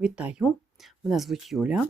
Вітаю! Мене звуть Юля.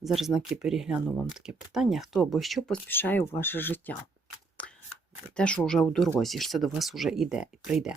Зараз знаки перегляну вам таке питання: хто або що поспішає у ваше життя? Те, що вже у дорозі, що це до вас вже йде і прийде.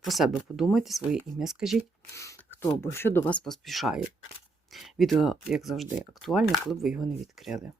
По себе подумайте, своє ім'я скажіть, хто або що до вас поспішає. Відео, як завжди, актуальне, коли б ви його не відкрили.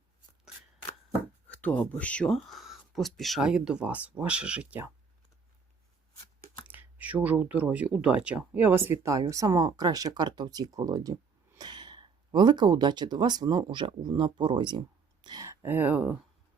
Хто або що поспішає до вас, у ваше життя? Що вже у дорозі? Удача. Я вас вітаю. Сама краща карта в цій колоді. Велика удача до вас, воно вже на порозі. Е,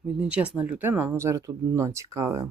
нечесна людина, ну зараз тут дно цікаве,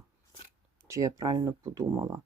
чи я правильно подумала.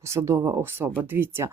Посадова особа. Дивіться,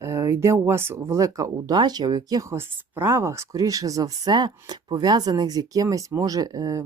е, йде у вас велика удача в якихось справах, скоріше за все, пов'язаних з якимись, може, е,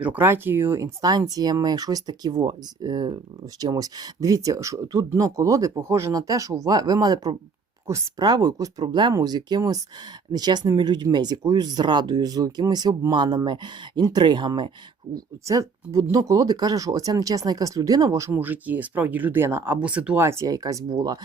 бюрократією, інстанціями, щось таке во, з, е, чимось. Дивіться, тут дно колоди похоже на те, що ви мали про якусь справу, якусь проблему з якимось нечесними людьми, з якоюсь зрадою, з якимись обманами, інтригами. Це дно колоди каже, що оця нечесна якась людина в вашому житті, справді людина, або ситуація якась була,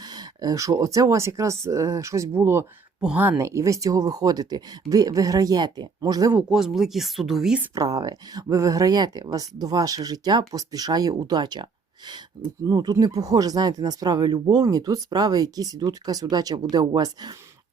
е, що оце у вас якраз е, щось було погане, і ви з цього виходите. Ви виграєте. Можливо, у когось були якісь судові справи, ви виграєте, вас до ваше життя поспішає удача. Ну, тут не похоже, знаєте, на справи любовні, тут справи якісь ідуть, якась удача буде у вас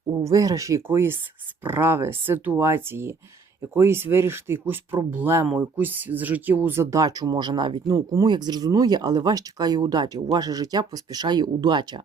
у виграші якоїсь справи, ситуації, якоїсь вирішити якусь проблему, якусь життєву задачу, може навіть. Ну, кому як зрезонує, але вас чекає удача. У ваше життя поспішає удача.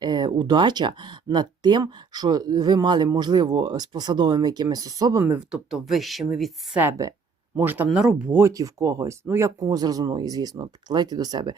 Е, удача над тим, що ви мали, можливо, з посадовими якимись особами, тобто вищими від себе. Може, там на роботі в когось, ну як кому зрозуміє, звісно, прикладайте до себе.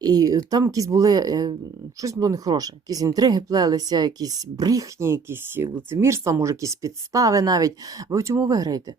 І там якісь були, е, щось було нехороше, якісь інтриги плелися, якісь брехні, якісь лицемірства, може, якісь підстави навіть. Ви в цьому виграєте.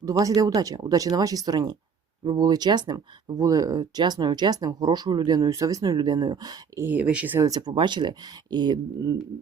До вас йде удача, удача на вашій стороні. Ви були чесним, ви були е, чесною, чесним, хорошою людиною, совісною людиною, і вищі сили це побачили, і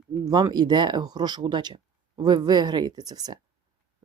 вам йде хороша удача. Ви виграєте це все.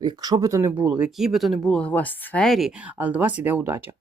Якщо би то не було, в якій би то не було у вас сфері, але до вас іде удача.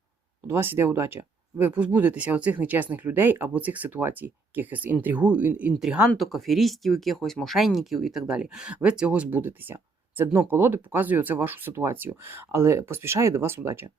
До вас іде удача. Ви позбудетеся оцих нечесних людей або цих ситуацій, якихось інтригу, інтриганток, аферістів, якихось мошенників і так далі. Ви цього збудетеся. Це дно колоди показує оце вашу ситуацію, але поспішає до вас удача.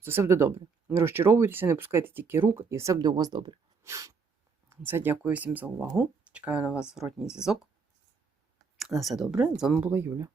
Це все буде добре. Не розчаровуйтеся, не пускайте тільки рук, і все буде у вас добре. Все, дякую всім за увагу. Чекаю на вас зворотній зв'язок. На все добре. З вами була Юля.